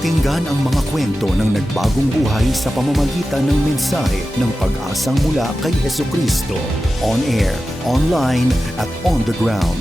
Pakinggan ang mga kwento ng nagbagong buhay sa pamamagitan ng mensahe ng pag-asang mula kay Heso Kristo. On air, online, at on the ground.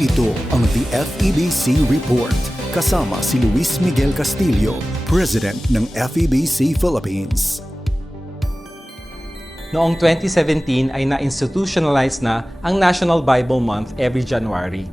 Ito ang The FEBC Report. Kasama si Luis Miguel Castillo, President ng FEBC Philippines. Noong 2017 ay na-institutionalize na ang National Bible Month every January.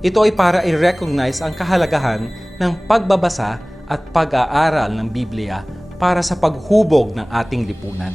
Ito ay para i-recognize ang kahalagahan ng pagbabasa at pag-aaral ng Biblia para sa paghubog ng ating lipunan.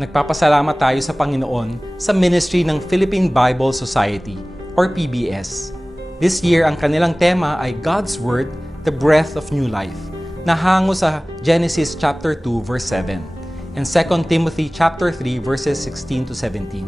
Nagpapasalamat tayo sa Panginoon sa ministry ng Philippine Bible Society or PBS. This year, ang kanilang tema ay God's Word, the Breath of New Life, na hango sa Genesis chapter 2 verse 7 and 2 Timothy chapter 3 verses 16 to 17.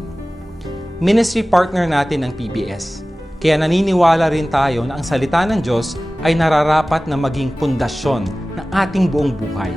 Ministry partner natin ang PBS. Kaya naniniwala rin tayo na ang salita ng Diyos ay nararapat na maging pundasyon ng ating buong buhay.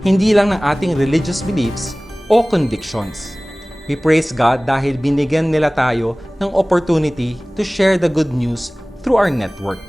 Hindi lang ng ating religious beliefs o convictions. We praise God dahil binigyan nila tayo ng opportunity to share the good news through our network.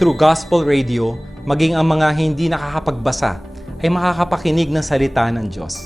Through gospel radio, maging ang mga hindi nakakapagbasa ay makakapakinig ng salita ng Diyos.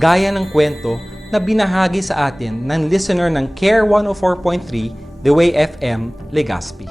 Gaya ng kwento na binahagi sa atin ng listener ng Care 104.3 The Way FM, Legazpi.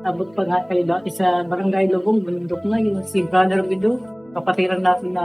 Abot pa nga kayo dati sa Barangay Lubong, bundok na yung si Brother Bido, kapatiran natin na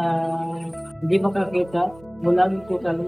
hindi makakita, mula po kami.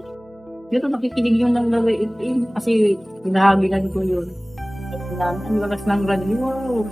Dito nakikinig yung nang lalain kasi pinahaginan ko yun. Ang lakas ng radyo, wow,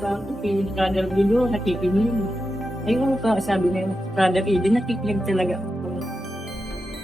Brother Bido, nakikinig. Ayun ka, sabi niya, Brother Eden, nakikinig talaga.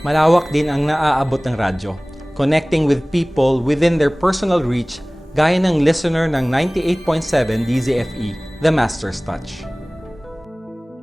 Malawak din ang naaabot ng radyo, connecting with people within their personal reach gaya ng listener ng 98.7 DZFE, The Master's Touch.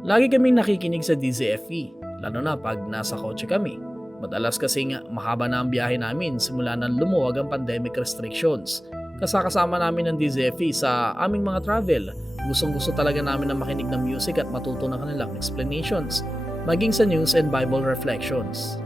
Lagi kaming nakikinig sa DZFE, lalo na pag nasa kotse kami. Madalas kasi nga mahaba na ang biyahe namin simula nang lumuwag ang pandemic restrictions. Kasakasama namin ng DZFE sa aming mga travel. Gustong gusto talaga namin na makinig ng music at matuto ng kanilang explanations, maging sa news and Bible reflections.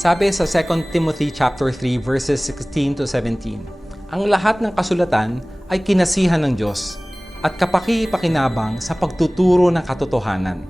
Sabi sa 2 Timothy chapter 3 verses 16 to 17, ang lahat ng kasulatan ay kinasihan ng Diyos at kapaki-pakinabang sa pagtuturo ng katotohanan,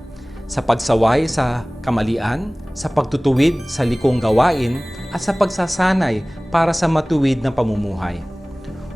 sa pagsaway sa kamalian, sa pagtutuwid sa likong gawain, at sa pagsasanay para sa matuwid na pamumuhay.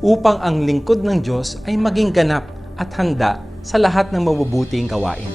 Upang ang lingkod ng Diyos ay maging ganap at handa sa lahat ng mabubuting gawain.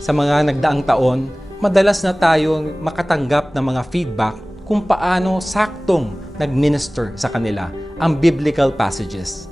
Sa mga nagdaang taon, madalas na tayong makatanggap ng mga feedback kung paano saktong nag-minister sa kanila ang biblical passages.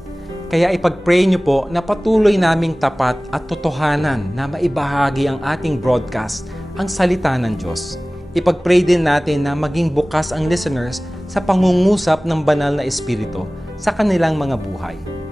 Kaya ipag-pray niyo po na patuloy naming tapat at totohanan na maibahagi ang ating broadcast, ang salita ng Diyos. Ipag-pray din natin na maging bukas ang listeners sa pangungusap ng banal na espiritu sa kanilang mga buhay.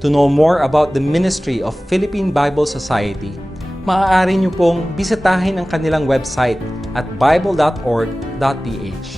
To know more about the ministry of Philippine Bible Society, maaari niyo pong bisitahin ang kanilang website at bible.org.ph.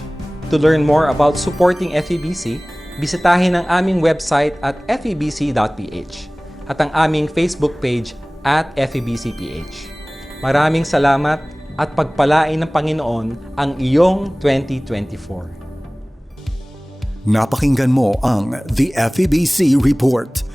To learn more about supporting FEBC, bisitahin ang aming website at febc.ph at ang aming Facebook page at FEBCPH. Maraming salamat at pagpalain ng Panginoon ang iyong 2024. Napakinggan mo ang The FEBC Report.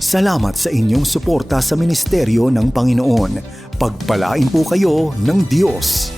Salamat sa inyong suporta sa ministeryo ng Panginoon. Pagpalain po kayo ng Diyos.